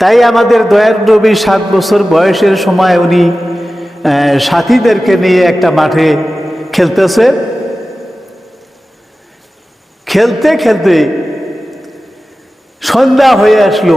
তাই আমাদের দয়ার নবী সাত বছর বয়সের সময় উনি সাথীদেরকে নিয়ে একটা মাঠে খেলতেছে। খেলতে খেলতে সন্ধ্যা হয়ে আসলো,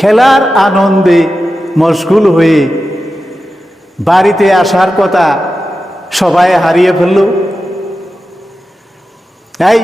খেলার আনন্দে মশগুল হয়ে বাড়িতে আসার কথা সবাই হারিয়ে ফেলল। তাই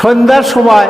সন্ধ্যার সময়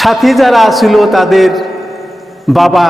সাথী যারা ছিল তাদের বাবা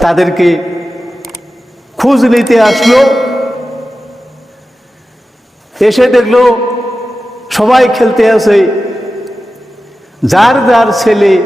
তাদেরকে খোঁজ নিতে আসলো। এসে দেখল সবাই খেলতে আসে। যার যার ছেলে,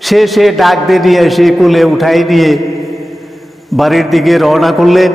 সে সে ডাক দিয়ে নিয়ে এসে কোলে উঠাই নিয়ে বাড়ির দিকে রওনা করলেন।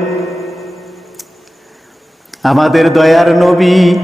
আমাদের দয়ার নবী,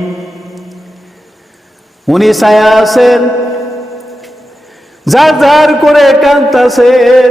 উনি ছায়া আছেন। যার যার করে কান্তাছেন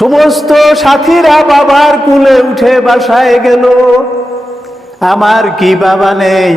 সমস্ত সাথীরা বাবার কুলে উঠে বাসায় গেল। আমার কি বাবা নেই?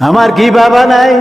আমার কি বাবা নাই?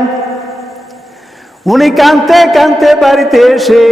উনি কানতে কানতে বাড়িতে এসে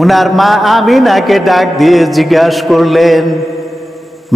উনার মা আমিনাকে ডাক দিয়ে জিজ্ঞাসা করলেন,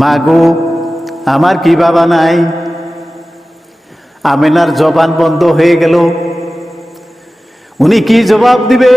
মা গো, আমার কি বাবা নাই? আমিনার জবান বন্ধ হয়ে গেল। উনি কি জবাব দিবে?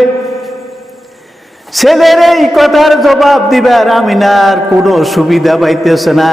ছেলের এই কথার জবাব দিবার আমিনার কোনো সুবিধা পাইতেছে না।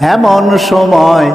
এমন সময়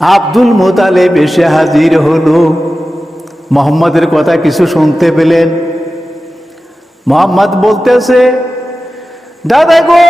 আব্দুল মোতালে এসে হাজির হলো। মোহাম্মদের কথা কিছু শুনতে পেলেন। মোহাম্মদ বলতেছে, দাদা গো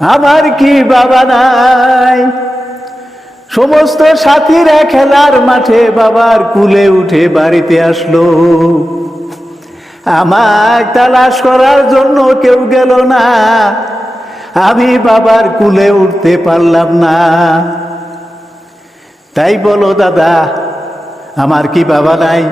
আমার কি বাবা নাই? সমস্ত সাথীরা খেলার মাঠে বাবার কুলে উঠে বাড়িতে আসলো। আমার তালাশ করার জন্য কেউ গেল না। আমি বাবার কুলে উঠতে পারলাম না। তাই বলো, দাদা, আমার কি বাবা নাই?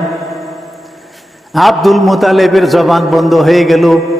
আব্দুল মোতালেবের জবান বন্ধ হয়ে গেল।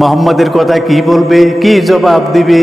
মোহাম্মদের কথা কি বলবে, কি জবাব দিবে?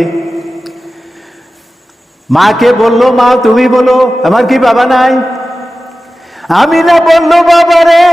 মাকে বলল, মা, তুমি বলো, আমার কি বাবা নাই? আমি না বলল, বাবা রে,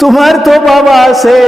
তোমার তো বাবা আছে।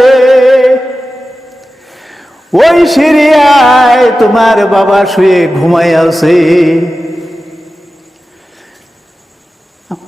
ওই সিরিয়ায় তোমার বাবা শুয়ে ঘুমাই আছে।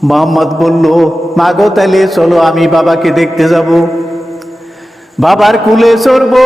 মোহাম্মদ বলল মাগো তাহলে চলো, আমি বাবাকে দেখতে যাব। বাবার কুলে চড়বো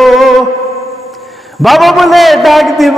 বাবা বলে ডাক দিব।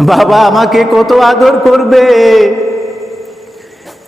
বাবা আমাকে কত আদর করবে।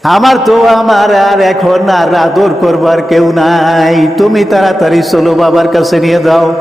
আমার তো আমার আর এখন আর আদর করবার কেউ নাই। তুমি তাড়াতাড়ি চলো বাবার কাছে নিয়ে যাও।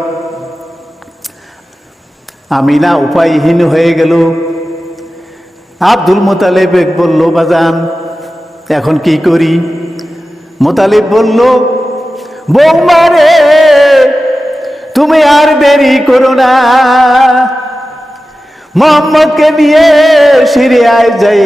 আমি না উপায়হীন হয়ে গেল। আব্দুল মোতালেব বলল, বাজান, এখন কি করি? মোতালেব বলল বৌমা রে তুমি আর দেরি করো না। মোহাম্মদকে নিয়ে সিরিয়ায় যাই,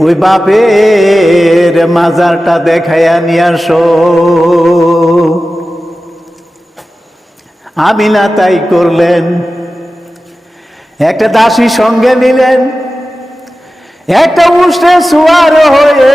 ওই বাপের মাজারটা দেখাইয়া নিয়ে আসো। আমি না তাই করলেন। একটা দাসী সঙ্গে নিলেন। একটা উষ্ণে সুয়ার হয়ে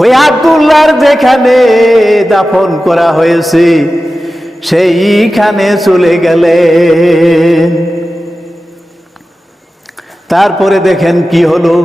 ওই আবদুল্লার যেখানে দাফন করা হয়েছে, সেইখানে চলে গেলেন তারপরে দেখেন কি হলো?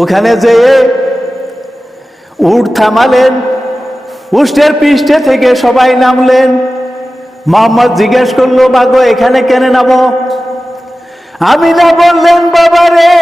ওখানে যে উঠ থামালেন, উষ্টের পৃষ্ঠে থেকে সবাই নামলেন। মোহাম্মদ জিজ্ঞেস করল, বাগো, এখানে কেন নামো? আমি না বললেন বাবারে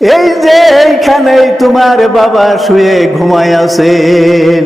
এই যে এইখানেই তোমার বাবা শুয়ে ঘুমায় আছেন।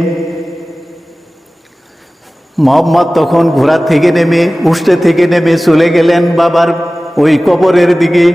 মোহাম্মদ তখন ঘোড়া থেকে নেমে, উষ্টে থেকে নেমে চলে গেলেন বাবার ওই কবরের দিকে।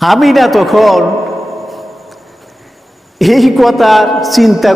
আমি না তখন এই কথা চিন্তা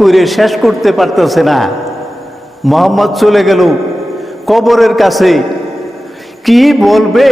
করে শেষ করতে পারতেছে না। মোহাম্মদ চলে গেল কবরের কাছে। কি বলবে?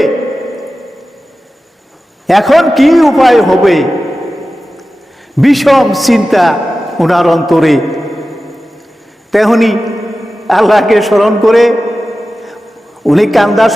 এখন কি উপায় হবে? বিষম চিন্তা ওনার অন্তরে। তেহনি আল্লাহকে স্মরণ করে উনি কান্দা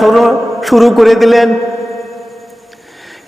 শুরু করে দিলেন।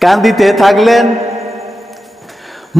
কান্দিতে থাকলেন।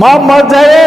মোহাম্মদ যায়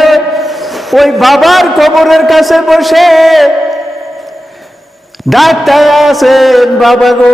ওই বাবার কবরের কাছে বসে, ডাক্তার আছেন বাবা গো।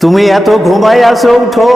তুমি এত ঘুমাই আছো, উঠো।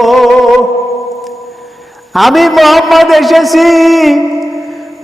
আমি মোহাম্মদ এসেছি।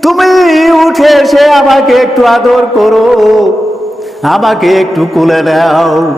তুমি উঠে এসে আমাকে একটু আদর করো। আমাকে একটু কুলে নাও।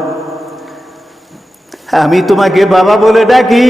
আমি তোমাকে বাবা বলে ডাকি।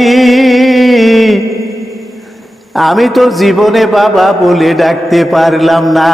আমি তো জীবনে বাবা বলে ডাকতে পারলাম না।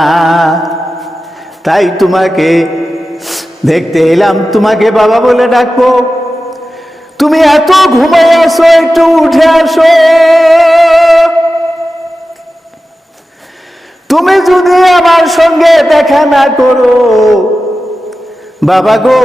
তাই তোমাকে দেখতে এলাম, তোমাকে বাবা বলে ডাকবো। তুমি এত ঘুমাই আসো একটু উঠে আসো। তুমি যদি আমার সঙ্গে দেখা না করো, বাবা গো,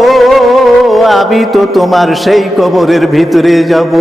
আমি তো তোমার সেই কবরের ভিতরে যাব।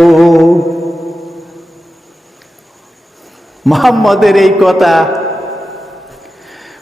মোহাম্মদের এই কথা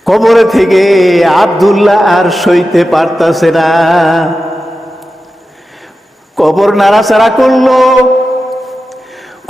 কবরে থেকে আব্দুল্লাহ আর সইতে পারতাছে না। কবর নাড়াচাড়া করল।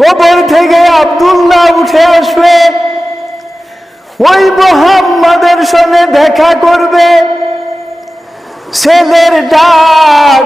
কবর থেকে আব্দুল্লাহ উঠে আসবে। ওই মোহাম্মদের সঙ্গে দেখা করবে। ছেলের ডাক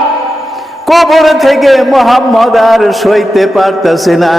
কবর থেকে মোহাম্মদ আর সইতে পারতেছে না।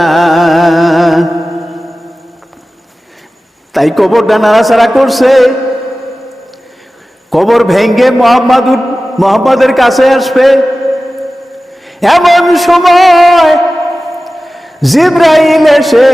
তাই কবরটা নাড়াচাড়া করছে। কবর ভেঙ্গে মোহাম্মদ মোহাম্মদের কাছে আসবে। এমন সময় জিব্রাইল এসে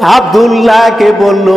আব্দুল্লাহকে বলল,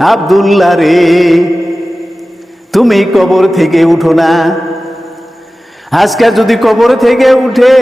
আব্দুল্লাহ রে, তুমি কবর থেকে উঠো না। আজকে যদি কবর থেকে উঠে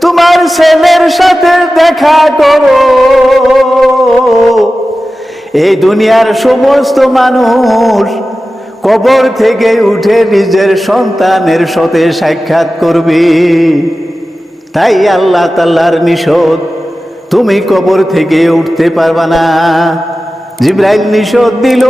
তোমার ছেলের সাথে দেখা করো। এই দুনিয়ার সমস্ত মানুষ কবর থেকে উঠে নিজের সন্তানের সাথে সাক্ষাৎ করবে। তাই আল্লাহ তাল্লার নিষদ তুমি কবর থেকে উঠতে পারবা না। জিব্রাইল নিষদ দিল,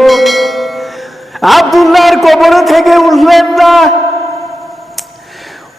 আব্দুল্লাহর কবর থেকে উঠলেন না।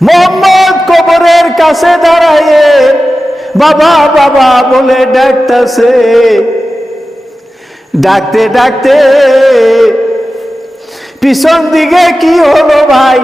মোহাম্মদ কবরের কাছে দাঁড়ায় বাবা বাবা বলে ডাকতেছে। ডাকতে ডাকতে পিছন দিকে কি হলো ভাই?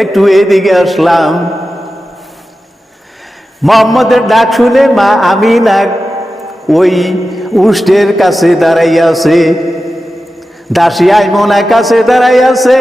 একটু এদিকে আসলাম। মোহাম্মদের ডাক শুনে মা আমিনা ওই উষ্টের কাছে দাঁড়াই আছে। দাসী আইমনা কাছে দাঁড়াই আছে।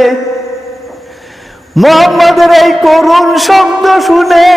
মোহাম্মদের এই করুণ শব্দ শুনে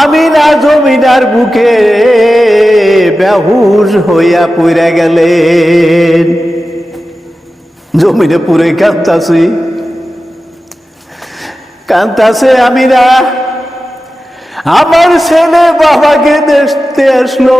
আমিনা জমিনার বুকে বেহুশ হইয়া পইরা গেলেন। জমিনে পুরে কান্তাছি কান্তাছে আমিনা আমার ছেলে বাবাকে দেখতে আসলো।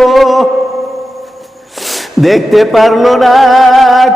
দেখতে পারল না,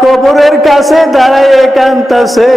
কবরের কাছে দাঁড়ায় কান্তাছে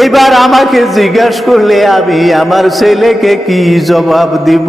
এইবার আমাকে জিজ্ঞাসা করলে, আমি আমার ছেলেকে কি জবাব দিব?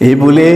এই বলে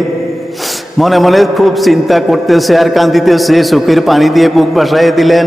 মনে মনে খুব চিন্তা করতেছে আর কান্দিতেছে, চোখের পানি দিয়ে বুক বাসায় দিলেন।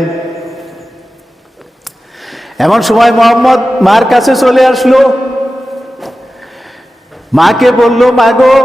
এমন সময় মোহাম্মদ মার কাছে চলে আসলো। মাকে বলল মাগো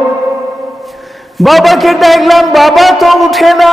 বাবাকে ডাকলাম বাবা তো উঠে না।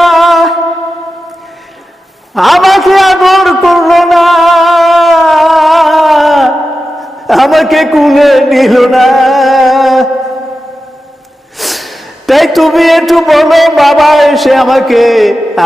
আমাকে আদর করল না। আমাকে কুলে নিল না। তাই তুমি একটু বলো, বাবা এসে আমাকে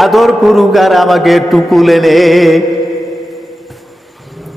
আদর করুক আর আমাকে একটু কুলে নে।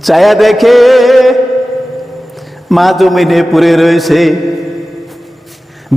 ছায়া দেখে মা জমিনে পড়ে রয়েছে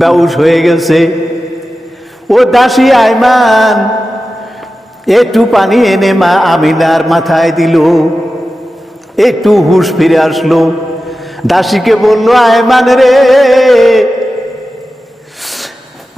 ব্যউস হয়ে গেছে। ও দাসী আইমান একটু পানি এনে মা আমিনার মাথায় দিল। একটু হুশ ফিরে আসলো। দাসীকে বলল, আয়মান রে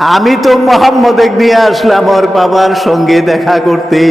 আমি তো মোহাম্মদ নিয়ে আসলাম, ওর বাবার সঙ্গে দেখা করতে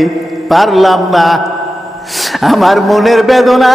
পারলাম না। আমার মনের বেদনা,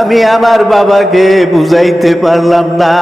আমি আমার বাবাকে বুঝাইতে পারলাম না।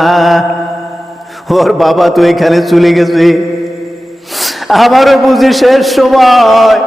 ওর বাবা তো এখানে চলে গেছে। আমারও বুঝি শেষ সময়।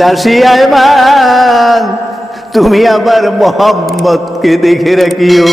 দাসী আয়মান, তুমি আমার মোহাম্মদকে দেখে রাখিও।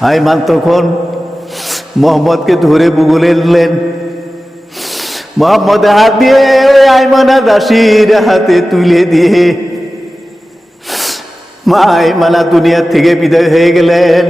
আয়মান তখন মোহাম্মদকে ধরে বুগলে নিলেন মোহাম্মদ হাত দিয়ে আইমানা দাসীর হাতে তুলে দিয়ে মা আইমানা দুনিয়া থেকে বিদায় হয়ে গেলেন।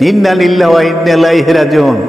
ইন্না লিল্লাহ ওয়া ইন্না ইলাইহি রাজিউন।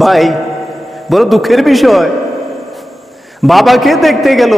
ভাই, বড় দুঃখের বিষয়। বাবাকে দেখতে গেল।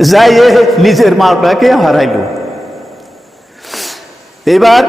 যাইয়ে নিজের মাটাকে হারাইল। এবার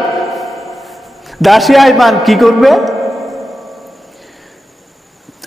দাসী আইমান কি করবে?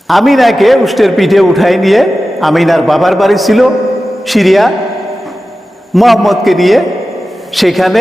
আমিনাকে উষ্টের পিঠে উঠাই নিয়ে আমিনার বাবার বাড়ি ছিল সিরিয়া। মোহাম্মদকে নিয়ে সেখানে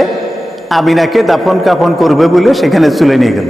আমিনাকে দাফন কাফন করবে বলে সেখানে চলে নিয়ে গেল।